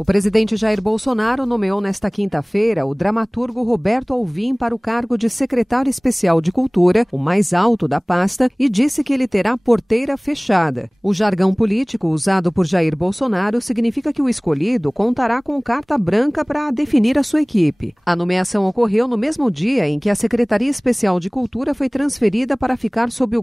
O presidente Jair Bolsonaro nomeou nesta quinta-feira o dramaturgo Roberto Alvim para o cargo de secretário especial de Cultura, o mais alto da pasta, e disse que ele terá porteira fechada. O jargão político usado por Jair Bolsonaro significa que o escolhido contará com carta branca para definir a sua equipe. A nomeação ocorreu no mesmo dia em que a Secretaria Especial de Cultura foi transferida para ficar sob o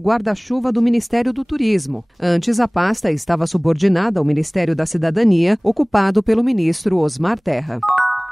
guarda-chuva do Ministério do Turismo. Antes, a pasta estava subordinada ao Ministério da Cidadania, ocupado pelo ministro Osmar Terra.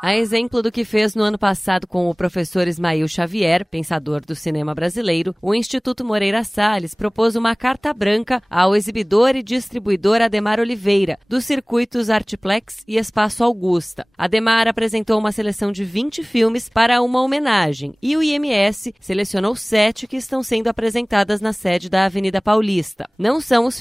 A exemplo do que fez no ano passado com o professor Ismael Xavier, pensador do cinema brasileiro, o Instituto Moreira Salles propôs uma carta branca ao exibidor e distribuidor Ademar Oliveira, dos circuitos Artplex e Espaço Augusta. Ademar apresentou uma seleção de 20 filmes para uma homenagem e o IMS selecionou sete que estão sendo apresentadas na sede da Avenida Paulista. Não são os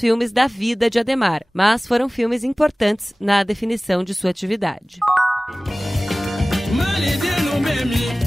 filmes da vida de Ademar, mas foram filmes importantes na definição de sua atividade. Maliden bɛ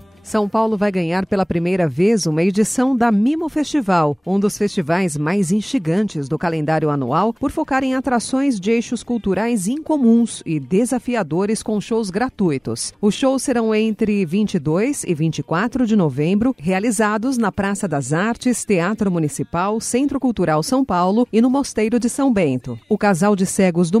São Paulo vai ganhar pela primeira vez uma edição da Mimo Festival, um dos festivais mais instigantes do calendário anual, por focar em atrações de eixos culturais incomuns e desafiadores com shows gratuitos. Os shows serão entre 22 e 24 de novembro, realizados na Praça das Artes, Teatro Municipal, Centro Cultural São Paulo e no Mosteiro de São Bento. O casal de cegos do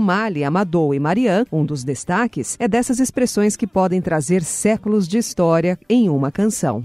Mali, Amadou e Marian, um dos destaques, é dessas expressões que podem trazer séculos de história em uma canção.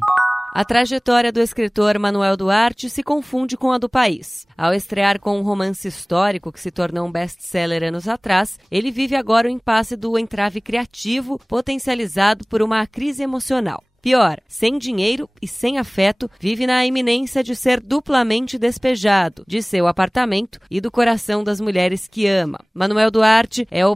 A trajetória do escritor Manuel Duarte se confunde com a do país. Ao estrear com um romance histórico que se tornou um best-seller anos atrás, ele vive agora o impasse do entrave criativo potencializado por uma crise emocional. Pior, sem dinheiro e sem afeto, vive na iminência de ser duplamente despejado de seu apartamento e do coração das mulheres que ama. Manuel Duarte é o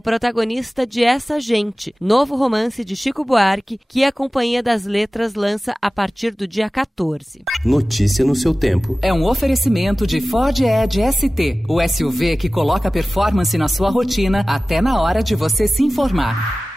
protagonista de Essa Gente, novo romance de Chico Buarque, que a Companhia das Letras lança a partir do dia 14. Notícia no seu tempo. É um oferecimento de Ford Edge ST, o SUV que coloca performance na sua rotina até na hora de você se informar.